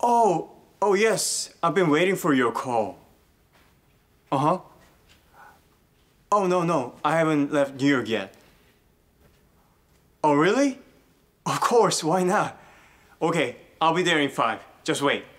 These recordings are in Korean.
Oh, oh yes. I've been waiting for your call. Uh-huh. Oh, no, no. I haven't left New York yet. Oh, really? Of course, why not? Okay, I'll be there in five. Just wait.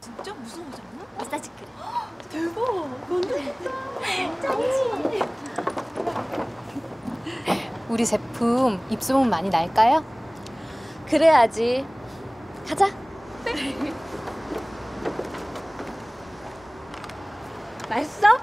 진짜 무서우지 않아? 마사지 크림. 대박. 우리 제품 입소문 많이 날까요? 그래야지. 가자. 맛있어?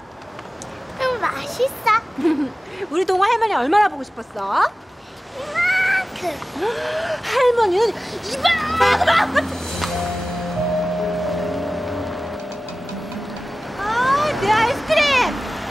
응, 맛있어. 우리 동화 할머니 얼마나 보고 싶었어? 이만큼. 할머니는 이만큼. 아, 내 아이스크림.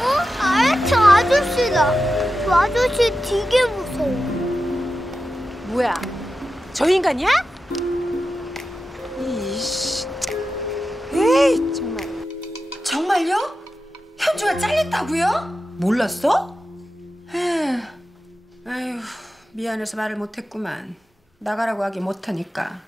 어? 아이, 저 아저씨다. 저 아저씨 되게 무서워. 뭐야? 저 인간이야? 이씨. 에이, 정말. 정말요? 현주가 잘렸다고요? 몰랐어? 에휴, 미안해서 말을 못했구만. 나가라고 하기 못하니까.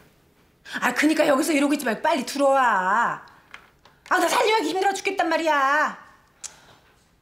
아, 그니까 여기서 이러고 있지 말고 빨리 들어와. 아, 나 살려하기 힘들어 죽겠단 말이야.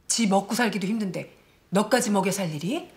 지 먹고 살기도 힘든데 너까지 먹여 살 일이?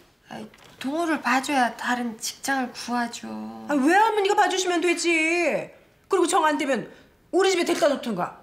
동호를 봐줘야 다른 직장을 구하죠. 아, 외할머니가 봐주시면 되지. 그리고 정 안 되면 우리 집에 데려다 놓든가.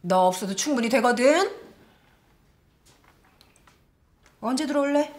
너 없어도 충분히 되거든. 언제 들어올래?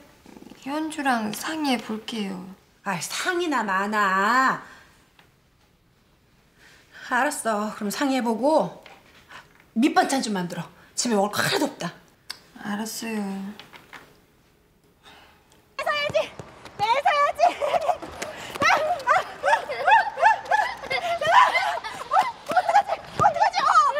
현주랑 상의해 볼게요. 아, 상이나 많아. 알았어. 그럼 상의해보고 밑반찬 좀 만들어. 집에 먹을 거 하나도 없다. 알았어요.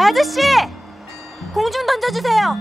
아저씨, 공 좀 던져주세요.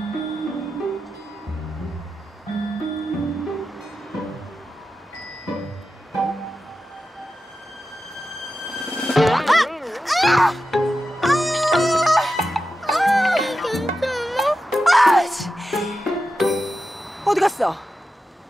어디 갔어?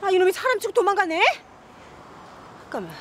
아 이놈이 사람 치고 도망가네. 잠깐만.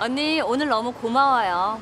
언니 오늘 너무 고마워요.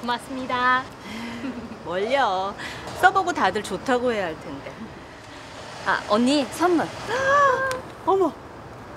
고맙습니다. 뭘요? 써보고 다들 좋다고 해야 할 텐데. 아 언니 선물. 어머,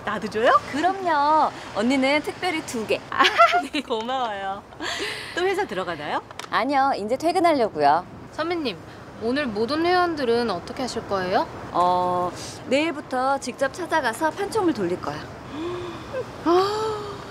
나도 줘요? 그럼요. 언니는 특별히 두 개. 아, 고마워요. 또 회사 들어가나요? 아니요. 이제 퇴근하려고요. 선배님, 오늘 모든 회원들은 어떻게 하실 거예요? 어 내일부터 직접 찾아가서 판촉물 돌릴 거야.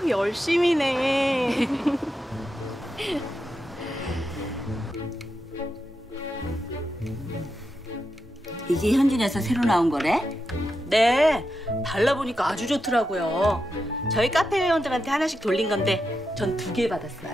아, 열심히네. 이게 현진에서 새로 나온 거래? 네, 발라보니까 아주 좋더라고요. 저희 카페 회원들한테 하나씩 돌린 건데 전 두 개 받았어요.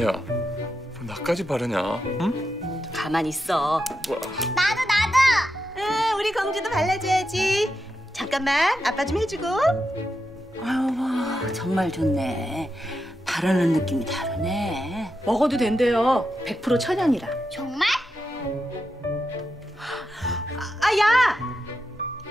야, 뭐 나까지 바르냐? 응? 가만 있어. 와, 나도, 나도. 응, 우리 공주도 발라줘야지. 잠깐만, 아빠 좀 해주고. 정말 좋네. 바르는 느낌이 다르네. 먹어도 된대요. 100% 천연이라. 정말? 아, 야!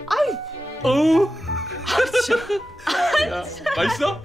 아이, 어우, 야, 맛있어?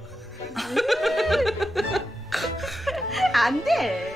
안 돼.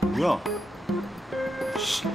뭐야? 씨.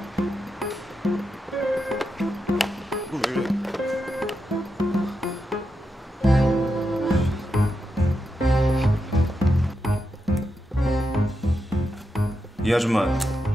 이 아줌마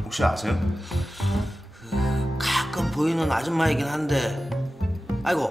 혹시 아세요? 가끔 보이는 아줌마이긴 한데 아이고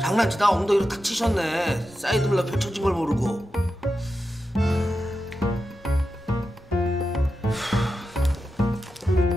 장난치다 엉덩이로 탁 치셨네 사이드 브레이크 풀려진 걸 모르고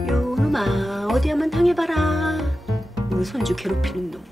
요놈아 어디 한번 당해봐라. 우리 손주 괴롭히는 놈.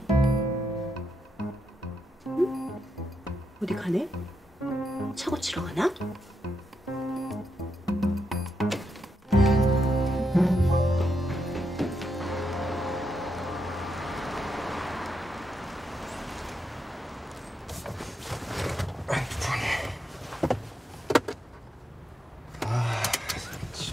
응? 어디 가네? 차고 치러 가나?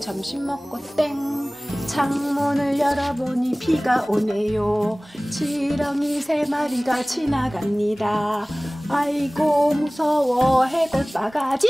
점심 먹고 땡. 창문을 열어보니 비가 오네요. 지렁이 세 마리가 지나갑니다. 아이고 무서워. 해골 바가지?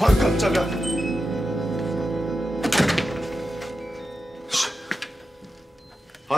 아 깜짝이야.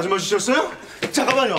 아줌마 주셨어요? 잠깐만요.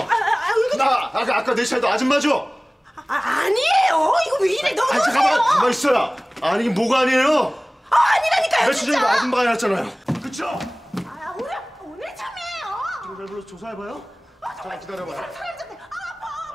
나 아까 아까 내 차에도 아줌마죠? 아, 아니에요 이거 왜 이래 너무 아 잠깐만 가만 있어요. 아니 뭐가 아니에요? 아, 아니라니까요 며칠 전에 아줌마가 났잖아요. 그쵸? 아, 오늘 오늘 참이에요 잘 불러서 조사해봐요. 자 기다려봐요.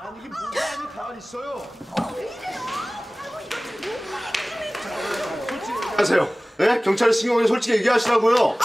아니 이게 뭐가 아니 가만히 있어요. 솔직히 얘기하세요. 네? 경찰에 신경을 솔직히 얘기하시라고요.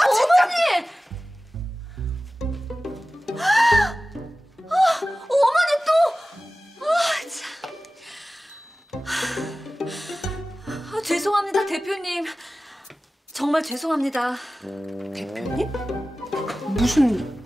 죄송합니다. 대표님? 무슨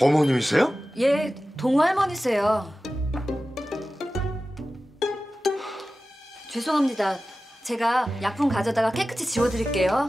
어머님이세요? 예, 동할머니세요. 죄송합니다. 제가 약품 가져다가 깨끗이 지워드릴게요.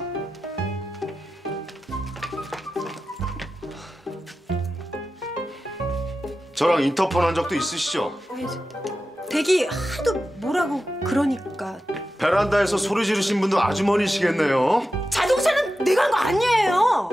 저랑 인터폰 한 적도 있으시죠? 대기 하도 뭐라고 그러니까 베란다에서 소리 지르신 분도 아주머니시겠네요. 자동차는 내가 한 거 아니에요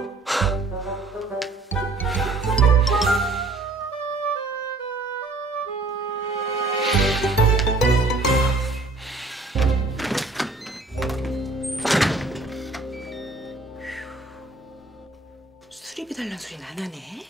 수리비 달란 소리는 안 하네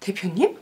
대표님?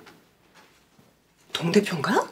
동대표인가?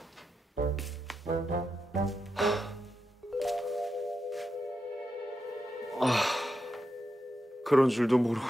그런 줄도 모르고.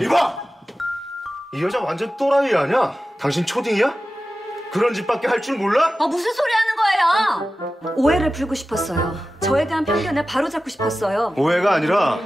이봐! 이 여자 완전 또라이 아니야? 당신 초딩이야? 그런 짓밖에 할 줄 몰라? 어, 무슨 소리 하는 거예요? 오해를 풀고 싶었어요. 저에 대한 편견을 바로잡고 싶었어요. 오해가 아니라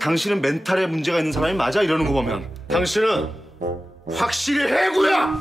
당신은 멘탈에 문제가 있는 사람이 맞아 이러는 거 보면 당신은 확실히 해고야!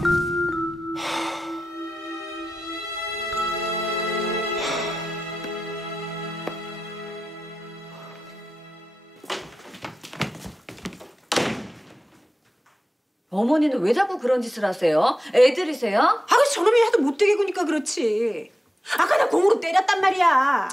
어머니는 왜 자꾸 그런 짓을 하세요? 애들이세요? 아, 저놈이 하도 못되게 구니까 그렇지. 아까 나 공으로 때렸단 말이야.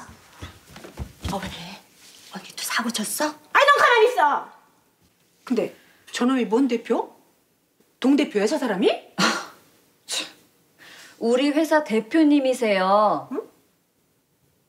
어머니, 언니 또 사고 쳤어? 아니, 넌 가만히 있어. 근데 저놈이 뭔 대표? 동 대표야, 저 사람이? 우리 회사 대표님이세요.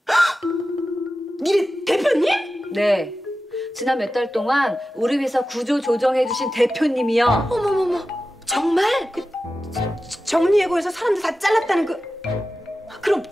니네 대표님? 네. 지난 몇 달 동안 우리 회사 구조 조정해주신 대표님이요. 어머머머, 정말? 그 저- 정리해고해서 사람들 다 잘랐다는 그... 그럼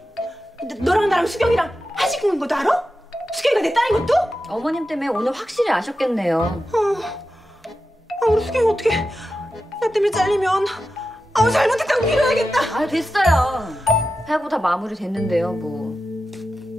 너- 너랑 나랑 수경이랑 하식구인 것도 알아? 수경이가 내 딸인 것도? 어머님 때문에 오늘 확실히 아셨겠네요. 아, 우리 수경이 어떻게 나 때문에 잘리면 아 잘못했다고 빌어야겠다. 아 됐어요. 해고 다 마무리 됐는데요, 뭐.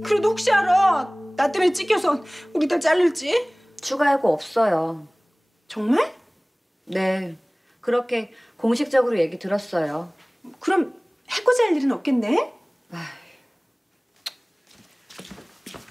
그래도 혹시 알아? 나 때문에 찢겨서 우리 딸 잘릴지? 추가 해고 없어요. 정말? 네. 그렇게 공식적으로 얘기 들었어요. 그럼 해코지 할 일은 없겠네?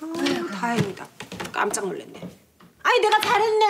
아유, 다행이다. 깜짝 놀랐네. 아니 내가 잘했네.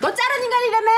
너 자른 인간이라며.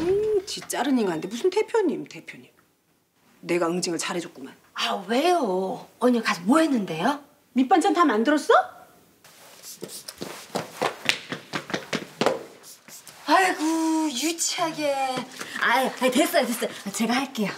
음, 지 자른 인간인데 무슨 대표님, 대표님. 내가 응징을 잘해줬구만. 아 왜요? 언니 가서 뭐 했는데요? 밑반찬 다 만들었어? 아이고 유치하게. 아이 됐어요 됐어요. 제가 할게요.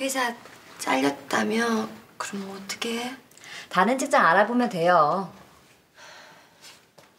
회사 잘렸다며? 그럼 어떻게? 다른 직장 알아보면 돼요.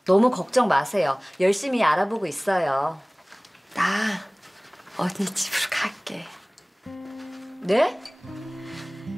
너무 걱정 마세요. 열심히 알아보고 있어요. 나 언니 집으로 갈게. 네?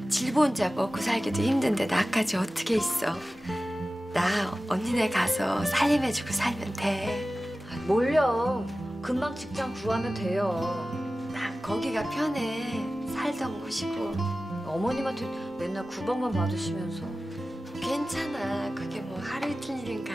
집 혼자 먹고 살기도 힘든데 나까지 어떻게 있어? 나 언니네 가서 살림해주고 살면 돼. 뭘요? 금방 직장 구하면 돼요. 나 거기가 편해. 살던 곳이고. 어머님한테 맨날 구박만 받으시면서. 괜찮아. 그게 뭐 하루 이틀 일인가.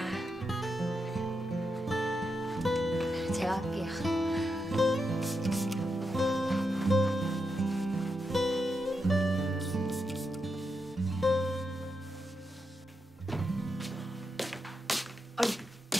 제가 할게요.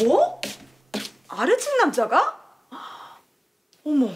뭐? 아래층 남자가? 어머.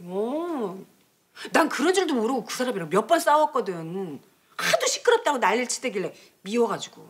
어. 난 그런 줄도 모르고 그 사람이랑 몇 번 싸웠거든. 하도 시끄럽다고 난리를 치대길래 미워가지고.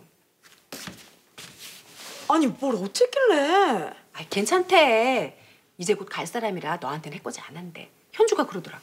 아니 뭘 어쨌길래? 아 괜찮대. 이제 곧 갈 사람이라 너한테는 해코지 안 한대. 현주가 그러더라.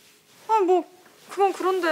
아, 뭐 그건 그런데.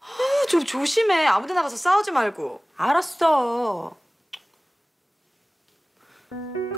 아, 좀 조심해. 아무데 나가서 싸우지 말고. 알았어.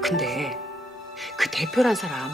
근데 그 대표란 사람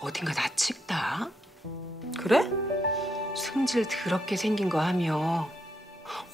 어딘가 낯익다. 그래? 승질 더럽게 생긴 거 하며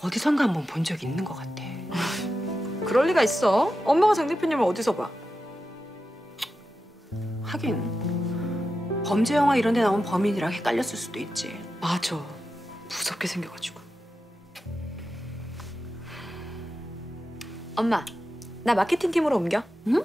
어디선가 한번 본 적 있는 것 같아. 그럴 리가 있어. 엄마가 장 대표님을 어디서 봐? 하긴 범죄 영화 이런 데 나온 범인이랑 헷갈렸을 수도 있지. 맞아. 무섭게 생겨가지고. 엄마, 나 마케팅 팀으로 옮겨. 응?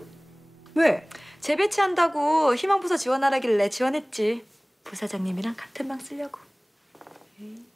왜? 재배치한다고 희망부서 지원하라길래 지원했지. 부사장님이랑 같은 방 쓰려고.